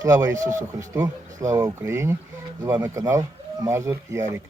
Слава Ісусу Христу, слава Україні! З вами канал Мазур Ярик.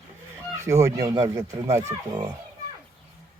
Сьогодні у нас вже 13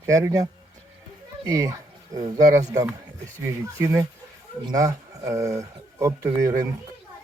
червня і е, зараз дам свіжі ціни на е, оптовий ринок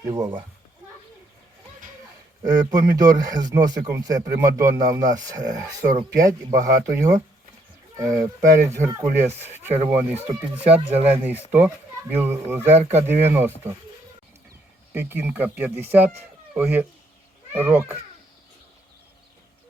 Львова. Е, Помідор з носиком це примадонна у нас е, 45, багато його. Перець Геркулес червоний 150, зелений 100, білозерка 90. Пекінка 50, огірок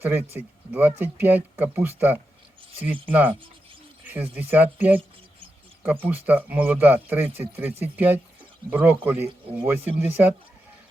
30, 25, капуста цвітна 65, капуста молода 30-35, брокколі 80,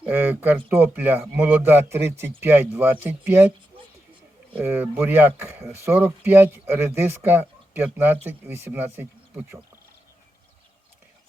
е, картопля молода 35-25, е, буряк 45, редиска 15-18 пучок.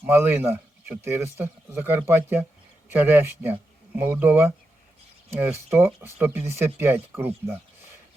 Малина 400 Закарпаття, черешня Молдова е, 100-155 крупна,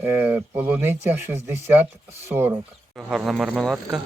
е, полуниця 60-40. Гарна мармеладка.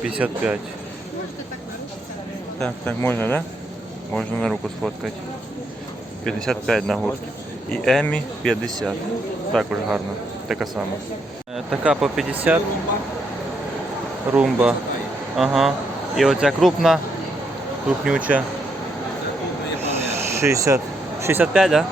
55. Так, так, можна, да? Можна на руку сфоткати. 55 на гурт. І Емі 50. Також гарно. Така сама. Е, Така по 50. Румба. Ага. І оця крупна, крупнюча. 60. 65, да?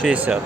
60.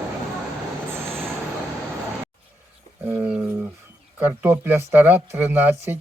Е, Картопля стара 13,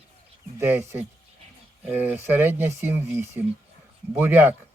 10, е, середня 7, 8, буряк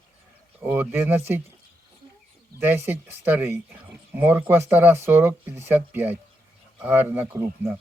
11, 10 старий, морква стара 40, 55, гарна крупна,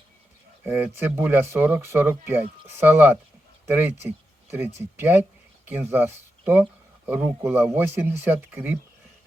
Е, цибуля 40, 45, салат 30, 35, кінза 100, рукола 80, кріп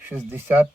60,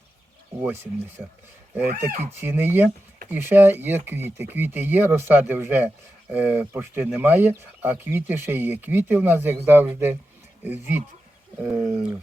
80. Е, Такі ціни є. І ще є квіти. Квіти є, розсади вже е, почти немає, а квіти ще є. Квіти у нас, як завжди, від е,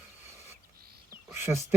6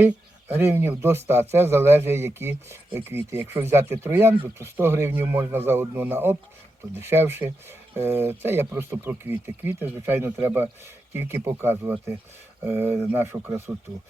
гривнів до 100. Це залежить, які е, квіти. Якщо взяти троянду, то 100 гривнів можна за одну на опт, то дешевше. Е, Це я просто про квіти. Квіти, звичайно, треба тільки показувати е, нашу красоту.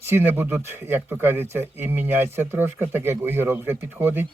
Ціни будуть, як то кажеться, і мінятися трошки, так як огірок вже підходить.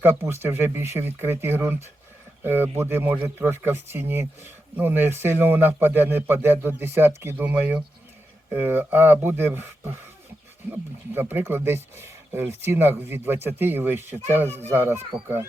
Капусти вже більше відкритий ґрунт буде, може, трошки в ціні. Ну, не сильно вона впаде, не паде до десятки, думаю. Е, А буде, ну, наприклад, десь е, в цінах від 20 і вище. Це зараз поки.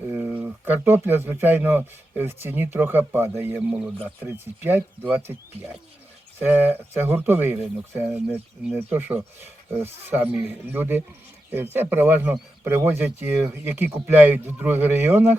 Е, Картопля, звичайно, в ціні трохи падає молода, 35-25. Це, це гуртовий ринок, це не, не то, що самі люди. Це переважно привозять, які купляють в других регіонах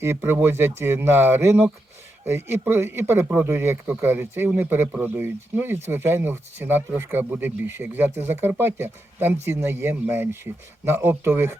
і привозять на ринок і, і перепродають, як то кажеться, і вони перепродають. Ну і звичайно ціна трошки буде більше. Як взяти Закарпаття, там ціни є менші. На оптових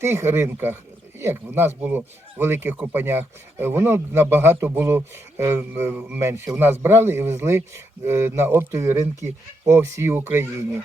тих ринках, як в нас було в великих компаніях, е, воно набагато було е, менше. У нас брали і везли е, на оптові ринки по всій Україні.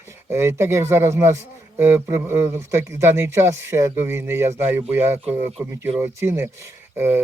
Так як зараз в нас в даний час ще до війни, я знаю, бо я ко- коментував ціни,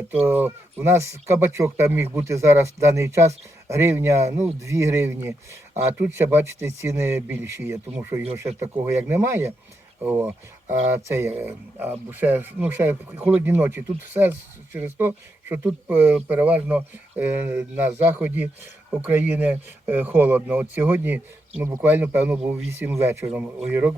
то в нас кабачок там міг бути зараз в даний час гривня, ну 2 гривні. А тут ще бачите, ціни більші є, тому що його ще такого як немає. О, а це є, а ще, ну, ще холодні ночі. Тут все через те, що тут е, переважно е, на заході України е, холодно. От сьогодні, ну буквально певно, був 8 вечором. Огірок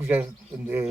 вже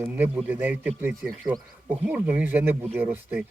не буде, навіть теплиці. Якщо похмурно, він вже не буде рости.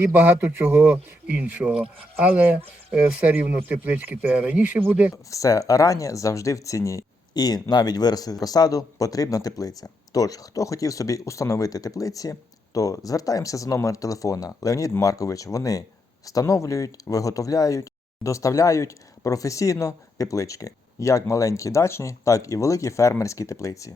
І багато чого іншого. Але все рівно теплички то раніше буде. Все раннє завжди в ціні. І навіть виростити розсаду потрібна теплиця. Тож, хто хотів собі установити теплиці, то звертаємося за номер телефона Леонід Маркович. Вони встановлюють, виготовляють, доставляють професійно теплички, як маленькі дачні, так і великі фермерські теплиці.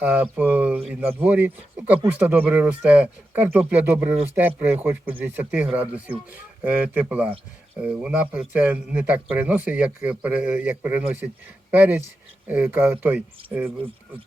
а по, і на дворі ну, капуста добре росте, картопля добре росте при хоч по 10 градусів е, тепла. Е, вона це не так переносить, як, пере- як переносять перець, е, той, е,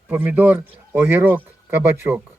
помідор, огірок, кабачок.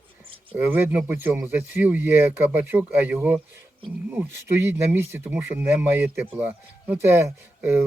Е, Видно по цьому зацвів є кабачок, а його ну, стоїть на місці, тому що немає тепла. Ну це е,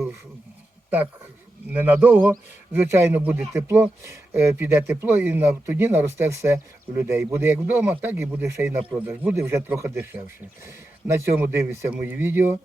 так ненадовго, звичайно, буде тепло, е, піде тепло, і на, тоді наросте все у людей. Буде як вдома, так і буде ще й на продаж. Буде вже трохи дешевше. На цьому дивіться мої відео.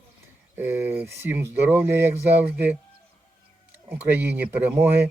Е, Всім здоров'я, як завжди. Україні перемоги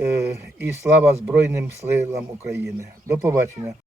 е, і слава Збройним силам України. До побачення.